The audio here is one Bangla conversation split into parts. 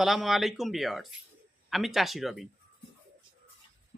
আসসালামু আলাইকুম বিয়ার্স আমি চাষি রবি।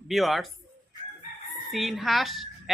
বিয়ার্স সিনহাস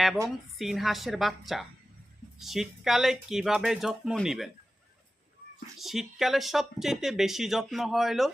এবং সিনহাসের বাচ্চা শীতকালে কীভাবে যত্ন নেবেন? শীতকালে সবচেয়ে বেশি যত্ন হলো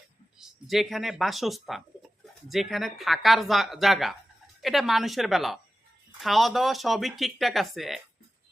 যেখানে বাসস্থান, যেখানে থাকার জায়গা। এটা মানুষের বেলা। খাওয়া দাওয়া সবই ঠিকঠাক আছে।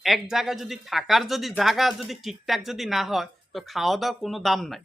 এক জায়গায় যদি থাকার যদি জায়গা যদি ঠিকঠাক যদি না হয়, তো খাওয়া দাওয়া কোনো দাম নাই।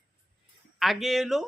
আগে এলো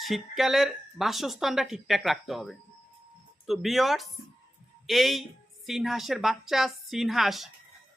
শীতকালের বাসস্থানটা ঠিকঠাক রাখতে হবে। তো বিয়ার্স এই সিনহাসের বাচ্চা সিনহাস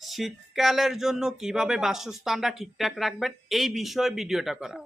শীতকালের জন্য কীভাবে বাসস্থানটা ঠিকঠাক রাখবেন, এই বিষয়ে ভিডিওটা করা।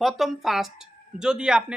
প্রথম ফার্স্ট যদি আপনি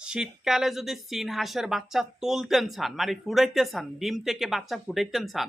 শীতকালে যদি সিনহাসের বাচ্চা তুলতেন চান মানে ফুটাইতে চান, ডিম থেকে বাচ্চা ফুটাইতেন চান,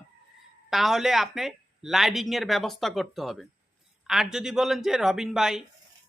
তাহলে আপনি লাইডিংয়ের ব্যবস্থা করতে হবে। আর যদি বলেন যে রবিন ভাই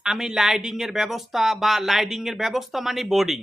আমি লাইডিংয়ের ব্যবস্থা বা লাইডিংয়ের ব্যবস্থা মানে বোর্ডিং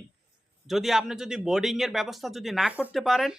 যদি আপনি যদি বোর্ডিংয়ের ব্যবস্থা যদি না করতে পারেন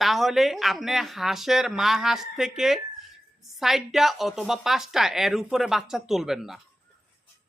তাহলে আপনি হাঁসের মা হাঁস থেকে সাইডটা অথবা পাঁচটা এর উপরে বাচ্চা তুলবেন না।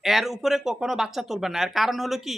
এর উপরে কখনো বাচ্চা তুলবেন না। এর কারণ হলো কি?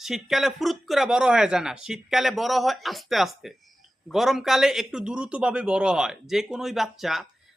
শীতকালে ফুরুত করে বড় হয়ে যায় না। শীতকালে বড় হয় আস্তে আস্তে। গরমকালে একটু দ্রুতভাবে বড় হয়। যে কোনোই বাচ্চা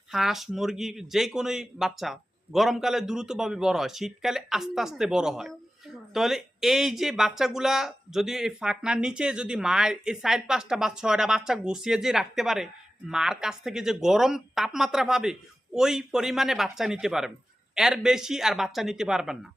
হাঁস মুরগি যে কোনোই বাচ্চা গরমকালে দ্রুতভাবে বড় হয়, শীতকালে আস্তে আস্তে বড় হয়। তাহলে এই যে বাচ্চাগুলা যদি এই ফাঁকনার নিচে যদি মায়ের এই সাইড পাঁচটা বা ছয়টা বাচ্চা গুছিয়ে যে রাখতে পারে, মার কাছ থেকে যে গরম তাপমাত্রা পাবে, ওই পরিমাণে বাচ্চা নিতে পারবেন এর বেশি আর বাচ্চা নিতে পারবেন না।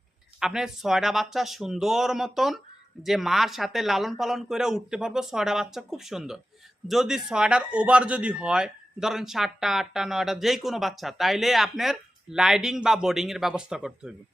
আপনি ছয়টা বাচ্চা সুন্দর মতন যে মার সাথে লালন পালন করে উঠতে পারব, ছয়টা বাচ্চা খুব সুন্দর। যদি ছয়টার ওভার যদি হয়, ধরেন সাতটা, আটটা, নয়টা যে কোনো বাচ্চা, তাইলে আপনার লাইডিং বা বোর্ডিং এর ব্যবস্থা করতে হইবে।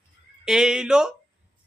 এইলো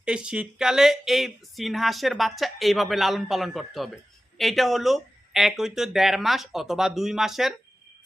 এই শীতকালে এই সিনহাসের বাচ্চা এইভাবে লালন পালন করতে হবে। এইটা হলো এক হইতো দেড় মাস অথবা দুই মাসের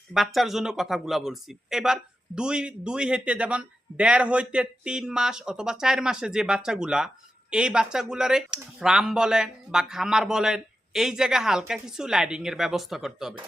বাচ্চার জন্য কথাগুলা বলছি। এবার দুই দুই হইতে যেমন দেড় হইতে তিন মাস অথবা চার মাসে যে বাচ্চাগুলা, এই বাচ্চাগুলারে ফার্ম বলেন বা খামার বলেন, এই জায়গায় হালকা কিছু লাইটিং এর ব্যবস্থা করতে হবে।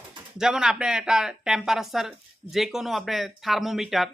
যেমন আপনি একটা টেম্পারেচার যে কোনো আপনি থার্মোমিটার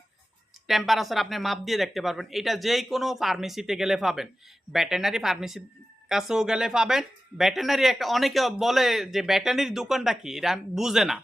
টেম্পারেচার আপনি মাপ দিয়ে দেখতে পারবেন। এটা যেই কোনো ফার্মেসিতে গেলে পাবেন। ভেটেনারি ফার্মেসির কাছেও গেলে পাবেন। ভেটেনারি একটা অনেকে বলে যে ভেটেনারির দোকানটা কি? এটা বুঝে না।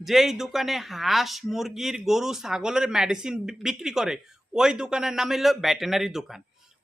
যেই দোকানে হাঁস, মুরগির, গরু, ছাগলের মেডিসিন বিক্রি করে, ওই দোকানের নাম হলো ভেটেনারি দোকান।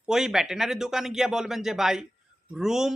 ওই ভেটেনারি দোকানে গিয়ে বলবেন যে, ভাই রুম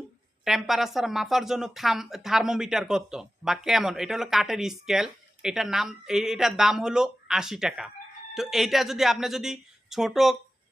টেম্পারেচার মাপার জন্য থাম থার্মোমিটার কত বা কেমন? এটা হলো কাঠের স্কেল এটার নাম এটার দাম হলো আশি টাকা। তো এইটা যদি আপনি যদি ছোট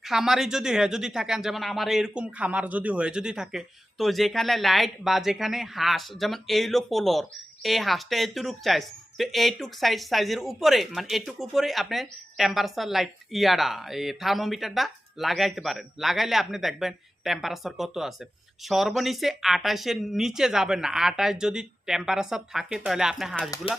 খামারি যদি হয়ে যদি থাকেন, যেমন আমার এরকম খামার যদি হয়ে যদি থাকে, তো যেখানে লাইট বা যেখানে হাঁস, যেমন এইলো পোলর, এই হাঁসটা এতটুক চাইজ তো এইটুক সাইজ সাইজের উপরে মানে এইটুক উপরে আপনি টেম্পারেচার লাইট ইয়াটা এই থার্মোমিটারটা লাগাইতে পারেন। লাগাইলে আপনি দেখবেন টেম্পারেচার কত আছে। সর্বনিচে আঠাশের নিচে যাবেন না আঠাশ যদি টেম্পারেচার থাকে, তাহলে আপনার হাঁসগুলা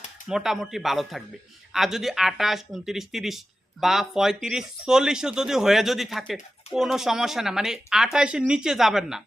মোটামুটি ভালো থাকবে। আর যদি আঠাশ উনত্রিশ, তিরিশ বা পঁয়ত্রিশ, চল্লিশও যদি হয়ে যদি থাকে, কোনো সমস্যা না। মানে আঠাশের নিচে যাবেন না।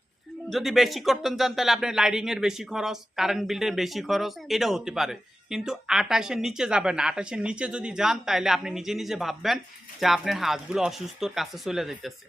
যদি বেশি করতেন চান, তাহলে আপনার লাইটিং এর বেশি খরচ কারেন্ট বিলের বেশি খরচ এটা হতে পারে। কিন্তু আঠাশের নিচে যাবেন না। আঠাশের নিচে যদি যান, তাহলে আপনি নিজে নিজে ভাববেন যে আপনার হাঁসগুলো অসুস্থর কাছে চলে যাইতেছে।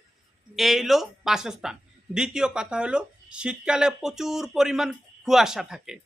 এই হলো বাসস্থান। দ্বিতীয় কথা হলো, শীতকালে প্রচুর পরিমাণ কুয়াশা থাকে।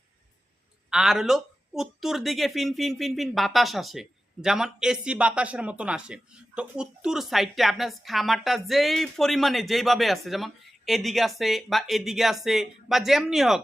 আর হলো, উত্তর দিকে ফিন ফিন ফিন ফিন বাতাস আসে। যেমন এসি বাতাসের মতন আসে। তো উত্তর সাইডটা আপনার খামারটা যেই পরিমাণে যেইভাবে আছে, যেমন এদিকে আছে বা এদিকে আছে বা যেমনি হোক,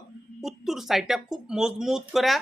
উত্তর সাইডটা খুব মজবুত করে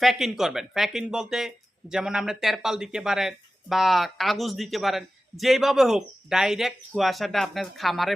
ফ্যাকিং করবেন। ফ্যাকিং বলতে যেমন আপনি তেরপাল দিতে পারেন বা কাগজ দিতে পারেন, যেইভাবে হোক ডাইরেক্ট কুয়াশাটা আপনার খামারে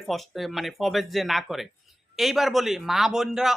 মানে প্রবেশ যে না করে। এইবার বলি, মা বোনরা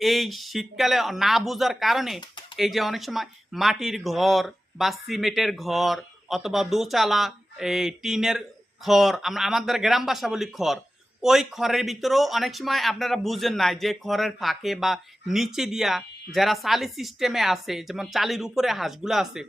এই শীতকালে না বোঝার কারণে এই যে অনেক সময় মাটির ঘর বা সিমেন্টের ঘর অথবা দোচালা, এই টিনের খড়, আমরা আমাদের গ্রাম বলি খড়। ওই খড়ের ভিতরেও অনেক সময় আপনারা বুঝেন নাই যে খড়ের ফাঁকে বা নিচে দিয়া যারা চালি সিস্টেমে আছে, যেমন চালির উপরে হাঁসগুলো আছে,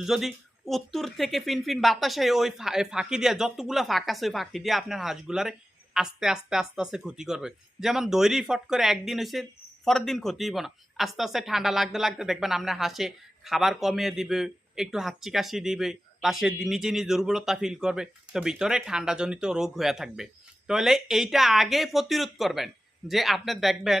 যদি উত্তর থেকে ফিন ফিন বাতাসে ওই ফাঁকি দিয়া, যতগুলো ফাঁক আছে ওই ফাঁকি দিয়ে আপনার হাঁসগুলারে আস্তে আস্তে আস্তে আস্তে ক্ষতি করবে। যেমন দৈরি ফট করে একদিন হয়েছে পরের দিন ক্ষতি হইব না। আস্তে আস্তে ঠান্ডা লাগতে লাগতে দেখবেন আপনার হাঁসে খাবার কমিয়ে দিবে একটু হাঁচি কাশি দিবে বা সে নিজে নিজে দুর্বলতা ফিল করবে, তো ভিতরে ঠান্ডাজনিত রোগ হয়ে থাকবে। তাহলে এইটা আগে প্রতিরোধ করবেন, যে আপনি দেখবেন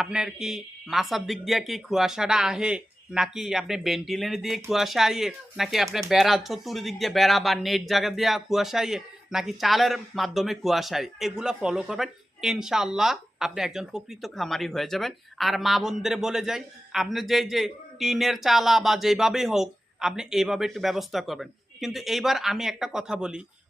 আপনার কি মাসার দিক দিয়ে কি কুয়াশাটা আহে, নাকি আপনি ভেন্টিলেন দিয়ে কুয়াশা আইয়ে, নাকি আপনি বেড়া চতুর্দিক দিয়ে বেড়া বা নেট জায়গা দিয়ে কুয়াশা আইয়ে, নাকি চালের মাধ্যমে কুয়াশা আইয়ে, এগুলো ফলো করবেন। ইনশাআল্লাহ আপনি একজন প্রকৃত খামারি হয়ে যাবেন। আর মা বোনদের বলে যাই, আপনি যে যে টিনের চালা বা যেভাবেই হোক আপনি এইভাবে একটু ব্যবস্থা করবেন। কিন্তু এইবার আমি একটা কথা বলি,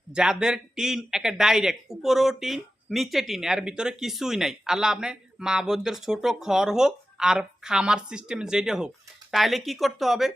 যাদের টিন একটা ডাইরেক্ট উপরও টিন, নিচে টিন, এর ভিতরে কিছুই নাই। আল্লাহ আপনি মা বোনদের ছোটো ঘর হোক আর খামার সিস্টেম যেটা হোক তাহলে কি করতে হবে?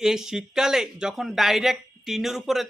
এই শীতকালে যখন ডাইরেক্ট টিনের উপরে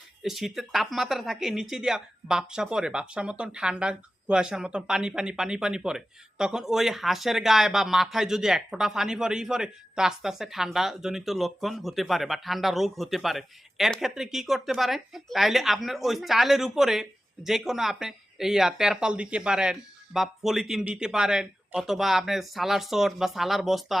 শীতের তাপমাত্রা থাকে, নিচে দিয়া বাপসা পরে, বাপসার মতন ঠান্ডা কুয়াশার মতন পানি পানি পানি পানি পড়ে। তখন ওই হাঁসের গায়ে বা মাথায় যদি এক ফোঁটা পানি পড়ে, ই পড়ে, তো আস্তে আস্তে ঠান্ডা জনিত লক্ষণ হতে পারে বা ঠান্ডা রোগ হতে পারে। এর ক্ষেত্রে কি করতে পারেন? তাইলে আপনার ওই চালের উপরে যে কোনো আপনি এই তেরপাল দিতে পারেন বা পলিথিন দিতে পারেন অথবা আপনি সালার শট বা সালার বস্তা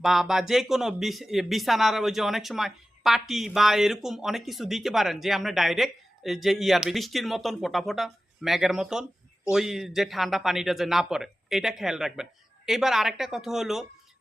বা বা যে কোনো বিছ- বিছানার ওই যে অনেক সময় পাটি বা এরকম অনেক কিছু দিতে পারেন যে আমরা ডাইরেক্ট যে ইয়ার বৃষ্টির মতন ফোটা ফোটা ম্যাগের মতন ওই যে ঠান্ডা পানিটা যে না পড়ে এটা খেয়াল রাখবেন। এবার আরেকটা কথা হলো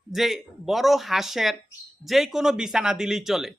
যে বড় হাঁসের যে কোনো বিছানা দিলেই চলে।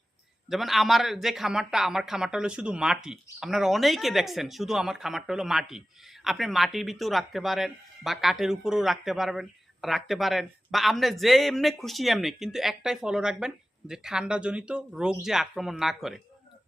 যেমন আমার যে খামারটা আমার খামারটা হলো শুধু মাটি। আপনারা অনেকে দেখছেন শুধু আমার খামারটা হলো মাটি। আপনি মাটির ভিতরেও রাখতে পারেন বা কাঠের উপরেও রাখতে পারবেন রাখতে পারেন বা আপনি যে এমনি খুশি এমনি কিন্তু একটাই ফলো রাখবেন যে ঠান্ডাজনিত রোগ যে আক্রমণ না করে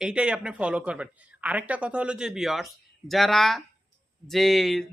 এইটাই আপনি ফলো করবেন। আরেকটা কথা হলো যে বিয়ার্স যারা যে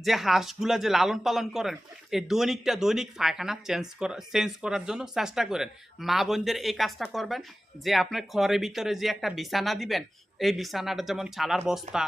যে হাঁসগুলা যে লালন পালন করেন, এই দৈনিকটা দৈনিক পায়খানা চেঞ্জ করা, চেঞ্জ করার জন্য চেষ্টা করেন। মা বোনদের এই কাজটা করবেন, যে আপনার ঘরের ভিতরে যে একটা বিছানা দিবেন, এই বিছানাটা যেমন ছালার বস্তা,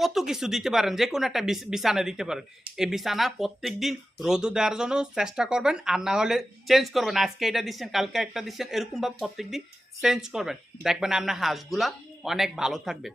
কত কিছু দিতে পারেন, যে কোনো একটা বিছানা দিতে পারেন। এই বিছানা প্রত্যেক দিন রোদও দেওয়ার জন্য চেষ্টা করবেন, আর না হলে চেঞ্জ করবেন, আজকে এটা দিচ্ছেন, কালকে একটা দিচ্ছেন, এরকমভাবে প্রত্যেক দিন চেঞ্জ করবেন। দেখবেন আপনার হাঁসগুলা অনেক ভালো থাকবে।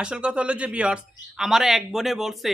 আসল কথা হলো যে বিয়ার্স আমার এক বোনে বলছে,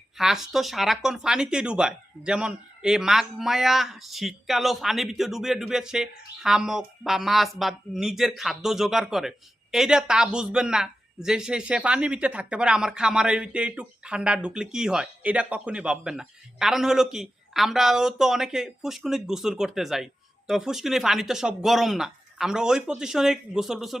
হাঁস তো সারাক্ষণ পানিতে ডুবায়। যেমন এই মাঘ মায়া শীতকালও পানি ভিতরে ডুবিয়ে ডুবিয়ে সে হামক বা মাছ বা নিজের খাদ্য জোগাড় করে। এইটা তা বুঝবেন না যে সে সে পানি ভিতরে থাকতে পারে, আমার খামারের ভিতরে একটু ঠান্ডা ঢুকলে কি হয়? এটা কখনই ভাববেন না। কারণ হলো কি, আমরাও তো অনেকে ফুসকুনি গোসল করতে যাই। তো ফুসকুনি পানি তো সব গরম না। আমরা ওই পজিশনে গোসল টোসল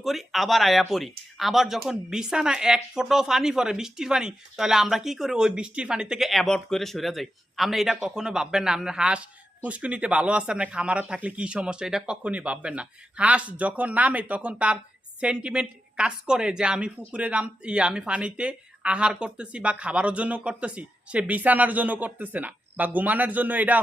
করি, আবার আয়া পড়ি। আবার যখন বিছানা এক ফোটো পানি পড়ে, বৃষ্টির পানি, তাহলে আমরা কি করি? ওই বৃষ্টির পানি থেকে অ্যাভয়েড করে সরে যাই। আমরা এটা কখনো ভাববেন না, আপনার হাঁস ফুসকুনিতে ভালো আছে, আপনার খামারা থাকলে কি সমস্যা? এটা কখনই ভাববেন না। হাঁস যখন নামে, তখন তার সেন্টিমেন্ট কাজ করে যে আমি পুকুরে নাম আমি পানিতে আহার করতেছি বা খাবারের জন্য করতেছি, সে বিছানার জন্য করতেছে না বা ঘুমানোর জন্য এটা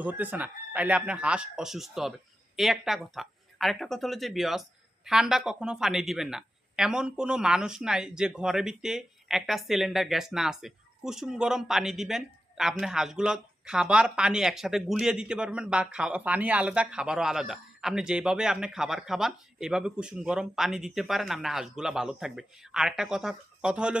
হতেছে না। তাইলে আপনার হাঁস অসুস্থ হবে। এই একটা কথা। আরেকটা কথা হলো যে বিয়স ঠান্ডা কখনো পানি দিবেন না। এমন কোনো মানুষ নাই যে ঘরের ভিতরে একটা সিলিন্ডার গ্যাস না আছে। কুসুম গরম পানি দিবেন, আপনি হাঁসগুলো খাবার পানি একসাথে গুলিয়ে দিতে পারবেন বা পানি আলাদা, খাবারও আলাদা। আপনি যেভাবে আপনি খাবার খাবার এইভাবে কুসুম গরম পানি দিতে পারেন, আপনার হাঁসগুলা ভালো থাকবে। আর একটা কথা কথা হলো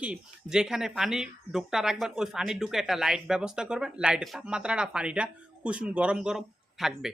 কি, যেখানে পানি ডুকটা রাখবেন, ওই পানির ডুকে একটা লাইট ব্যবস্থা করবেন। লাইটের তাপমাত্রাটা, পানিটা কুসুম গরম গরম থাকবে।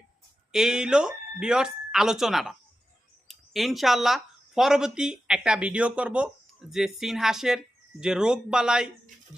এইলো বিয়র্স আলোচনাটা। ইনশাল্লাহ পরবর্তী একটা ভিডিও করব যে সিন হাঁসের যে রোগ বালাই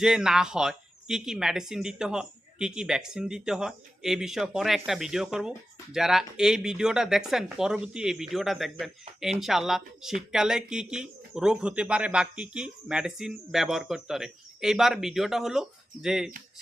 যে না হয়, কি কি মেডিসিন দিতে হয়, কি কি ভ্যাকসিন দিতে হয়, এই বিষয়ে পরে একটা ভিডিও করব। যারা এই ভিডিওটা দেখছেন, পরবর্তী এই ভিডিওটা দেখবেন ইনশাল্লাহ শীতকালে কি কি রোগ হতে পারে বা কি কি মেডিসিন ব্যবহার করতে পারে। এইবার ভিডিওটা হলো যে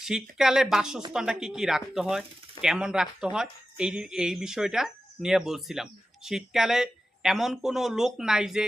শীতকালে বাসস্থানটা কি কি রাখতে হয়, কেমন রাখতে হয়, এই এই বিষয়টা নিয়ে বলছিলাম। শীতকালে এমন কোনো লোক নাই যে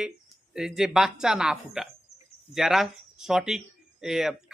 যে বাচ্চা না ফুটায় যারা সঠিক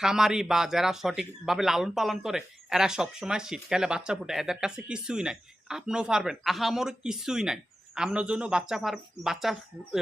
খামারি বা যারা সঠিকভাবে লালন পালন করে, এরা সবসময় শীতকালে বাচ্চা ফুটায় এদের কাছে কিছুই নাই। আপনিও পারবেন, আহামর কিছুই নাই। আপনার জন্য বাচ্চা পার বাচ্চা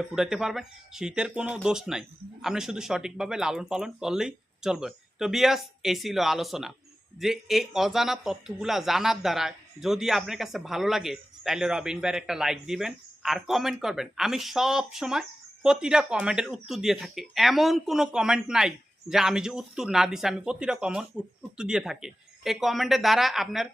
ফুটাইতে পারবেন, শীতের কোনো দোষ নাই। আপনি শুধু সঠিকভাবে লালন পালন করলেই চলবে। তো বিয়াস এই ছিল আলোচনা। যে এই অজানা তথ্যগুলা জানার দ্বারা যদি আপনার কাছে ভালো লাগে তাহলে রবিন ভাইয়ের একটা লাইক দিবেন আর কমেন্ট করবেন। আমি সব সময় প্রতিটা কমেন্টের উত্তর দিয়ে থাকি। এমন কোনো কমেন্ট নাই যে আমি যে উত্তর না দিছি, আমি প্রতিটা কমন উত্তর দিয়ে থাকি। এই কমেন্টের দ্বারা আপনার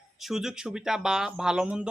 সুযোগ সুবিধা বা ভালো মন্দ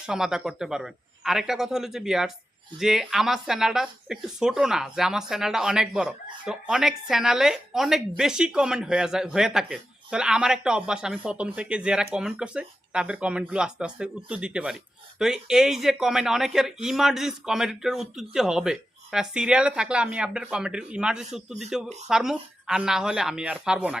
সমাধা করতে পারবেন। আরেকটা কথা হলো যে বিয়ার্স যে আমার চ্যানেলটা একটু ছোট না, যে আমার চ্যানেলটা অনেক বড়। তো অনেক চ্যানেলে অনেক বেশি কমেন্ট হয়ে যায়, হয়ে থাকে। তাহলে আমার একটা অভ্যাস, আমি প্রথম থেকে যারা কমেন্ট করছে, তাদের কমেন্টগুলো আস্তে আস্তে উত্তর দিতে পারি। তো এই যে কমেন্ট অনেকের ইমার্জেন্সি কমেন্টের উত্তর দিতে হবে। তা সিরিয়ালে থাকলে আমি আপনার কমেন্টের ইমার্জেন্সি উত্তর দিতে পারব, আর না হলে আমি আর পারব না।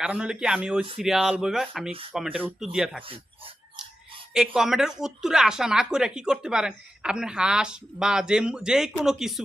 কারণ হলে কি, আমি ওই সিরিয়াল বইবে আমি কমেন্টের উত্তর দিয়ে থাকি। এই কমেন্টের উত্তরে আশা না করে কি করতে পারেন? আপনার হাঁস বা যে যে কোনো কিছু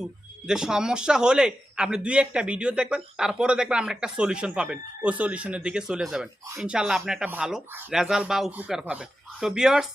যে সমস্যা হলে আপনি দুই একটা ভিডিও দেখবেন, তারপরে দেখবেন আপনি একটা সলিউশন পাবেন। ওই সলিউশনের দিকে চলে যাবেন। ইনশাল্লাহ আপনি একটা ভালো রেজাল্ট বা উপকার পাবেন। তো বিয়ার্স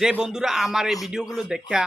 যে বন্ধুরা আমার এই ভিডিওগুলো দেখা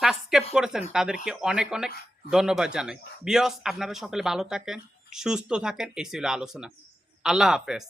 সাবস্ক্রাইব করেছেন, তাদেরকে অনেক অনেক ধন্যবাদ জানাই। বিয়স আপনারা সকলে ভালো থাকেন, সুস্থ থাকেন, এই ছিল আলোচনা। আল্লাহ হাফেজ।